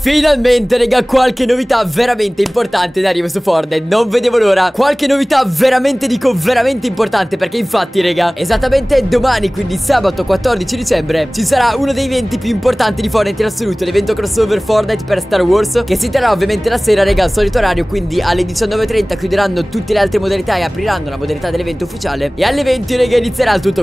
Finalmente, raga, qualche novità veramente importante in arrivo su Fortnite. Non vedevo l'ora. Qualche novità veramente, dico, veramente importante Perché infatti, raga, esattamente domani, quindi sabato 14 dicembre Ci sarà uno dei eventi più importanti di Fortnite in assoluto L'evento crossover Fortnite per Star Wars Che si terrà ovviamente la sera, raga, al solito orario Quindi alle 19.30 chiuderanno tutte le altre modalità E apriranno la modalità dell'evento ufficiale. E alle 20, raga, inizierà il tutto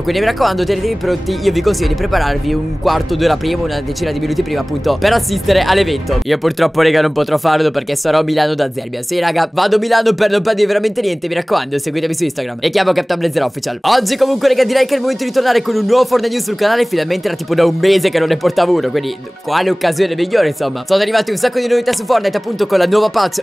Quindi mi raccomando, tenetevi pronti Io vi consiglio di prepararvi un quarto d'ora prima Una decina di minuti prima, appunto, per assistere all'evento momento Io purtroppo raga non potrò farlo perché sarò a Milano da Zerbia. Sì raga vado a Milano per non perdere veramente niente Mi raccomando seguitemi su Instagram. E chiamo Captain Official. Oggi comunque raga direi che è il momento di tornare con un nuovo Fortnite News sul canale. Finalmente era tipo da un mese che non ne portavo uno Quindi quale occasione migliore insomma. Sono arrivati un sacco di novità su Fortnite appunto con la nuova patch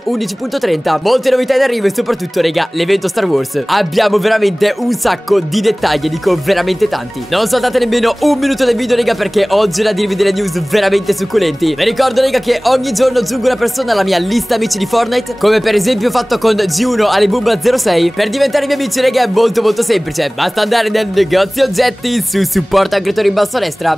11.30 Molte novità in arrivo e soprattutto raga l'evento Star Wars. Abbiamo veramente un sacco di dettagli Dico veramente tanti. Non saltate nemmeno un minuto del video raga perché oggi ho da dirvi delle news veramente succulenti. Vi ricordo raga che ogni giorno aggiungo una persona alla mia lista amici di Fortnite Come per esempio fatto con G1 Alibumba06 Per diventare miei amici raga è molto molto semplice. Basta andare nel negozio oggetti su supporto aggregatore in basso a destra.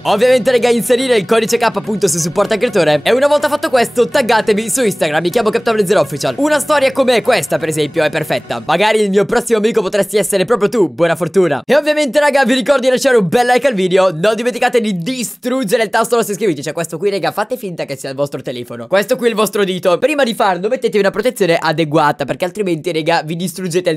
Ovviamente raga inserire il codice K appunto su supporto aggregatore E una volta fatto questo taggatemi su Instagram Mi chiamo Captain Zero Official. Una storia come questa per esempio è perfetta. Magari il mio prossimo amico potresti essere proprio tu Buona fortuna. E ovviamente raga vi ricordo di lasciare un bel like al video. Non dimenticate di distruggere il tasto rosso iscriviti Cioè questo qui raga fate finta che sia il vostro telefono. Questo qui è il vostro dito. Prima di farlo mettetevi una protezione adeguata Perché altrimenti raga vi distruggete il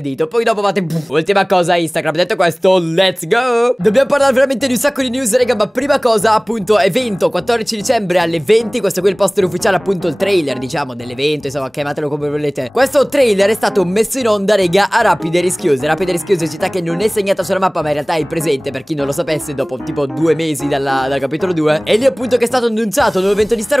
dito. Poi dopo fate puff. Ultima cosa Instagram. Detto questo let's go! Dobbiamo parlare veramente di un sacco di news raga Ma prima cosa appunto evento. 14 dicembre alle 20 Questo qui è il poster ufficiale appunto il trailer diciamo dell'evento Insomma chiamatelo come volete. Questo trailer è stato messo in onda raga a Rapide e Rischiose. Rapide e Rischiose città che non è segnata sulla mappa Ma in realtà è presente per chi non lo sapesse Dopo tipo due mesi dalla, dal capitolo 2 E lì appunto che è stato annunciato un nuovo evento di Star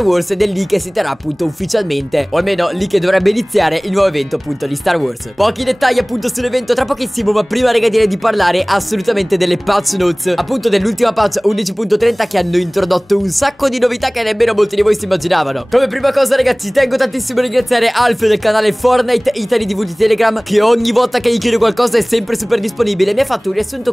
Wars Ed è lì che si terrà appunto ufficialmente O almeno lì che dovrebbe iniziare il nuovo evento appunto di Star Wars. Pochi dettagli appunto sull'evento tra pochissimo Ma prima raga direi di parlare assolutamente delle patch notes Appunto dell'ultima patch 11.30 che hanno introdotto un sacco di novità che nemmeno molti di voi si immaginavano. Come prima cosa ragazzi tengo tantissimo a ringraziare Alfio del canale Fortnite Italy TV di Telegram Che ogni volta che gli chiedo qualcosa è sempre super disponibile Mi ha fatto un riassunto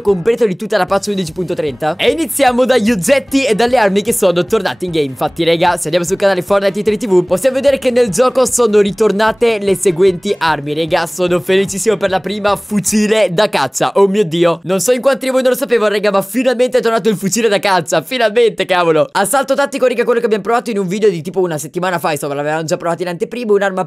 completo di tutta la patch 11.30 E iniziamo dagli oggetti e dalle armi che sono tornati in game. Infatti raga se andiamo sul canale Fortnite Italy TV Possiamo vedere che nel gioco sono ritornate le seguenti armi. Raga sono felicissimo per la prima fucile da caccia. Oh mio dio. Non so in quanti di voi non lo sapevano raga ma finalmente è tornato il fucile da caccia. Finalmente cavolo. Assalto tattico raga quello che abbiamo provato in un video di tipo una settimana fa. Insomma l'avevamo già provato in anteprima. Un'arma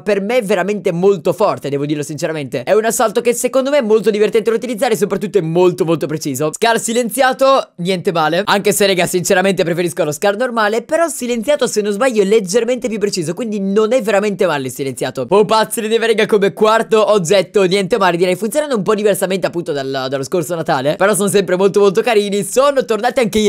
per me veramente molto forte devo dirlo sinceramente. È un assalto che secondo me è molto divertente da utilizzare E soprattutto è molto molto preciso. Scar silenziato niente male. Anche se raga sinceramente preferisco lo scar normale Però silenziato se non sbaglio è leggermente più preciso Quindi non è veramente male il silenziato. Pupazzi di deve raga come quarto oggetto Niente male direi funzionano un po' diversamente appunto dal, dallo scorso Natale Però sono sempre molto molto carini Sono tornati anche i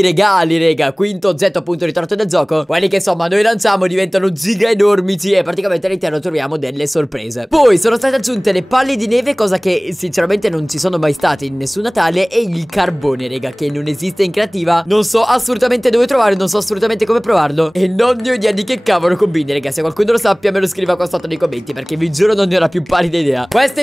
regali raga Quinto oggetto appunto ritornato nel gioco Quelli che insomma noi lanciamo diventano giga enormici E praticamente all'interno troviamo delle sorprese. Poi sono state aggiunte le palle di neve Cosa che sinceramente non ci sono mai state in nessun Natale E il carbone raga che non esiste in creativa. Non so assolutamente dove trovare Non so assolutamente come provarlo E non ne ho idea di che cavolo combini raga Se qualcuno lo sappia me lo scriva qua sotto nei commenti Perché vi giuro non ne ho la più pallida idea. Queste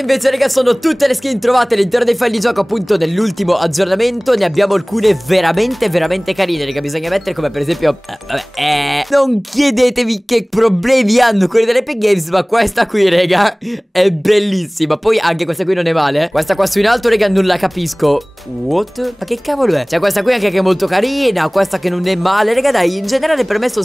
invece raga sono tutte le skin trovate all'interno dei file di gioco appunto nell'ultimo aggiornamento. Ne abbiamo alcune veramente veramente carine raga Bisogna mettere come per esempio eh, Vabbè eh, Non chiedetevi che problemi hanno quelli dell'Epic Games Ma questa qui raga è bellissima. Poi anche questa qui non è male Questa qua su in alto raga non la capisco. What? Ma che cavolo è? Cioè questa qui anche che è molto carina Questa che non è male Raga dai in generale per me sono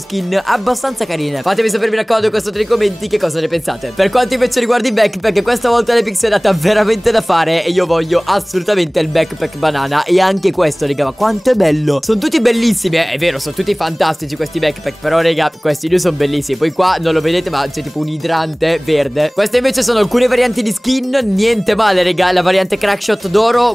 skin abbastanza carine Fatemi sapere mi raccomando qua sotto nei commenti che cosa ne pensate? Per quanto invece riguarda i backpack Questa volta l'Epic si è data veramente da fare E io voglio assolutamente il backpack banana E anche questo raga ma quanto è bello! Sono tutti bellissimi eh? È vero sono tutti fantastici questi backpack Però raga questi due sono bellissimi. Poi qua non lo vedete ma c'è tipo un idrante verde. Queste invece sono alcune varianti di skin Niente male raga La variante crackshot d'oro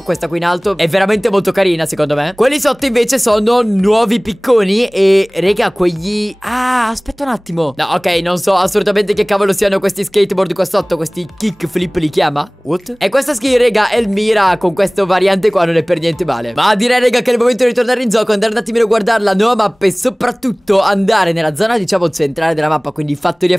Questa qui in alto è veramente molto carina secondo me. Quelli sotto invece sono nuovi picconi E raga quegli Ah aspetta un attimo No ok non so assolutamente che cavolo siano questi skateboard qua sotto Questi kickflip li chiama. What? E questa skin raga Elmira con questa variante qua non è per niente male. Ma direi raga che è il momento di ritornare in gioco Andare un attimino a guardare la nuova mappa E soprattutto andare nella zona diciamo centrale della mappa Quindi fattoria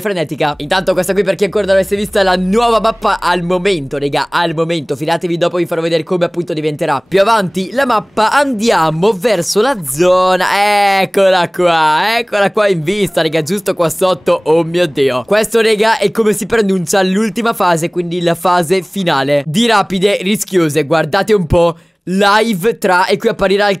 frenetica. Intanto questa qui per chi ancora non avesse vista la nuova mappa al momento raga Al momento. Fidatevi dopo vi farò vedere come appunto diventerà. Più avanti la mappa andiamo verso la zona. Eccola qua Eccola qua in vista raga Giusto molto qua sotto Oh mio dio. Questo raga è come si pronuncia l'ultima fase Quindi la fase finale. Di rapide rischiose Guardate un po' live tra e qui apparirà il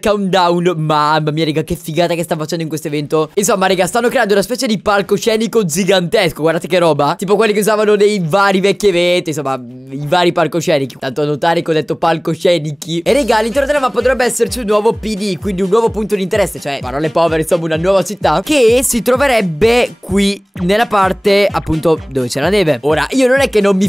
countdown. Mamma mia raga che figata che sta facendo in questo evento. Insomma raga stanno creando una specie di palcoscenico gigantesco Guardate che roba. Tipo quelli che usavano nei vari vecchi eventi Insomma i vari palcoscenici Tanto a notare che ho detto palcoscenici E raga all'interno della mappa dovrebbe esserci un nuovo PD Quindi un nuovo punto di interesse Cioè parole povere insomma una nuova città Che si troverebbe qui nella parte appunto dove c'è la neve. Ora io non è che non mi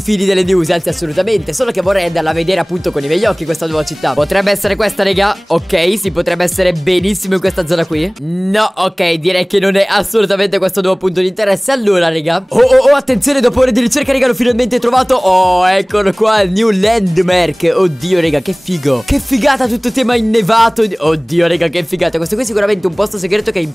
fidi delle news Anzi assolutamente Solo che vorrei andarla a vedere appunto con i miei occhi questa nuova città Potrebbe essere questa, raga? Ok, si potrebbe essere benissimo in questa zona qui. No, ok, direi che non è assolutamente questo nuovo punto di interesse. Allora, raga. Oh, oh, oh, attenzione, dopo ore di ricerca, raga, l'ho finalmente trovato. Oh, eccolo qua, il new landmark. Oddio, raga, che figo. Che figata, tutto tema innevato. Oddio, raga, che figata. Questo qui è sicuramente un posto segreto che in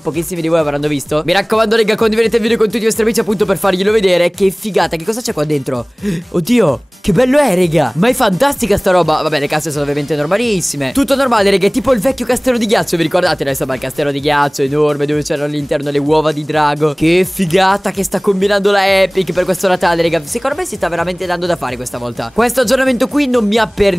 pochissimi di voi avranno visto. Mi raccomando, raga, condividete il video con tutti i vostri amici appunto per farglielo vedere. Che figata, che cosa c'è qua dentro? Oddio, che bello è, raga Ma è fantastica sta roba. Vabbè, le casse sono ovviamente normali normalissime. Tutto normale raga, è tipo il vecchio castello di ghiaccio. Vi ricordate? Insomma il castello di ghiaccio enorme dove c'erano all'interno le uova di drago. Che figata che sta combinando la Epic per questo Natale raga Secondo me si sta veramente dando da fare questa volta. Questo aggiornamento qui non mi ha per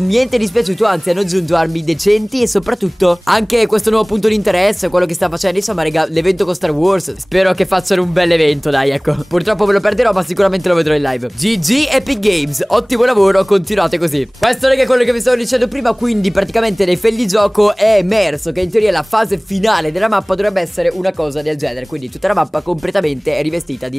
niente dispiaciuto Anzi hanno aggiunto armi decenti e soprattutto anche questo nuovo punto di interesse Quello che sta facendo. Insomma raga l'evento con Star Wars Spero che facciano un bel evento dai ecco. Purtroppo ve lo perderò ma sicuramente lo vedrò in live. GG Epic Games Ottimo lavoro continuate così. Questo raga è quello che vi stavo dicendo prima Quindi praticamente nei fail di gioco è emerso che in teoria la fase finale della mappa dovrebbe essere una cosa del genere Quindi tutta la mappa completamente è rivestita di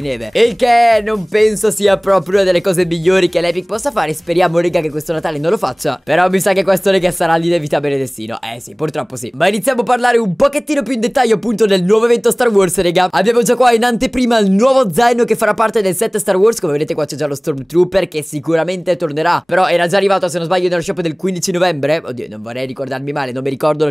neve. Il che non penso sia proprio una delle cose migliori che l'Epic possa fare Speriamo raga che questo Natale non lo faccia Però mi sa che questo raga sarà l'inevitabile destino. Eh sì purtroppo sì. Ma iniziamo a parlare un pochettino più in dettaglio appunto del nuovo evento Star Wars raga Abbiamo già qua in anteprima il nuovo zaino che farà parte del set Star Wars Come vedete qua c'è già lo Stormtrooper che sicuramente tornerà Però era già arrivato se non sbaglio nello shop del 15 novembre. Oddio non vorrei ricordarmi male, non mi ricordo lo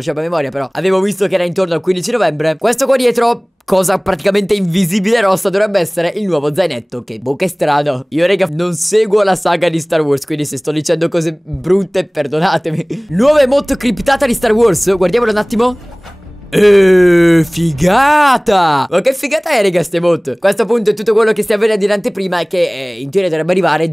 shop a memoria, però avevo visto che era intorno al 15 novembre. Questo qua dietro cosa praticamente invisibile rossa dovrebbe essere il nuovo zainetto Che boh che strano. Io raga non seguo la saga di Star Wars Quindi se sto dicendo cose brutte perdonatemi. Nuova emote criptata di Star Wars Guardiamolo un attimo Eeeh, figata! Ma che figata è, raga, ste bot? Questo appunto è tutto quello che stiamo vedendo in anteprima e che eh, in teoria dovrebbe arrivare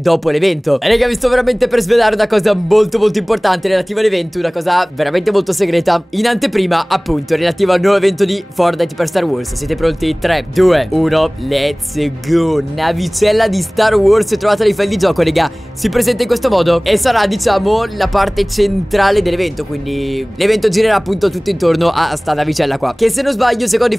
dopo l'evento. E raga, vi sto veramente per svelare una cosa molto molto importante relativa all'evento, una cosa veramente molto segreta. In anteprima, appunto, relativa al nuovo evento di Fortnite per Star Wars. Siete pronti? 3, 2, 1, let's go! Navicella di Star Wars trovata nei file di gioco, raga. Si presenta in questo modo e sarà, diciamo, la parte centrale dell'evento. Quindi l'evento girerà appunto tutto intorno a sta navicella qua. Che se non sbaglio secondo i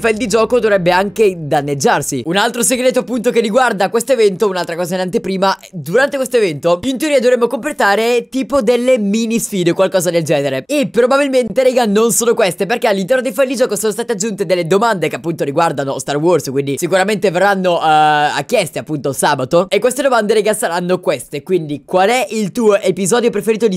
file di gioco dovrebbe anche danneggiarsi. Un altro segreto appunto che riguarda questo evento Un'altra cosa in anteprima Durante questo evento in teoria dovremmo completare tipo delle mini sfide qualcosa del genere. E probabilmente raga non sono queste Perché all'interno dei file di gioco sono state aggiunte delle domande che appunto riguardano Star Wars Quindi sicuramente verranno uh, chieste appunto sabato. E queste domande raga saranno queste. Quindi qual è il tuo episodio preferito di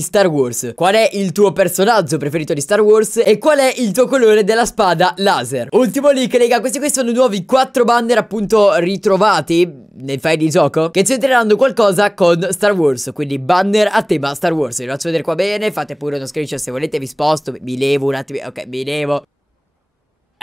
Star Wars? Qual è il tuo personaggio preferito di Star Wars? E qual è il tuo colore della la spada laser. Ultimo link raga questi qui sono i nuovi 4 banner appunto ritrovati nel file di gioco Che c'entreranno qualcosa con Star Wars. Quindi banner a tema Star Wars. Vi faccio vedere qua bene Fate pure uno screenshot se volete Vi sposto Mi levo un attimo Ok mi levo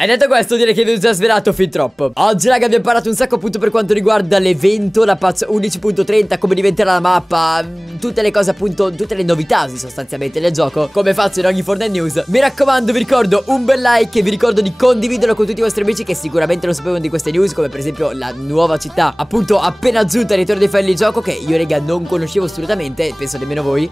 e detto questo direi che vi ho già svelato fin troppo. Oggi raga abbiamo parlato un sacco appunto per quanto riguarda l'evento La patch 11.30 Come diventerà la mappa Tutte le cose appunto Tutte le novità sostanzialmente nel gioco Come faccio in ogni Fortnite News. Mi raccomando vi ricordo un bel like E vi ricordo di condividerlo con tutti i vostri amici Che sicuramente non sapevano di queste news Come per esempio la nuova città Appunto appena aggiunta al ritorno dei file di gioco Che io raga non conoscevo assolutamente Penso nemmeno voi.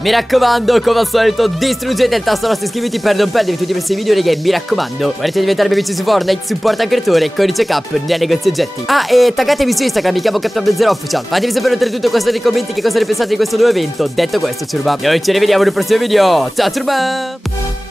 Mi raccomando come al solito Distruggete il tasto rosso iscriviti per non perdervi tutti questi video raga Mi raccomando Volete diventare amici su Fortnite, supporta creatore, codice cap nei negozi oggetti. Ah, e taggatemi su Instagram, mi chiamo Captain0 Official. Fatemi sapere oltretutto qua nei commenti che cosa ne pensate di questo nuovo evento. Detto questo, ciurba, noi ci rivediamo nel prossimo video. Ciao, ciurba!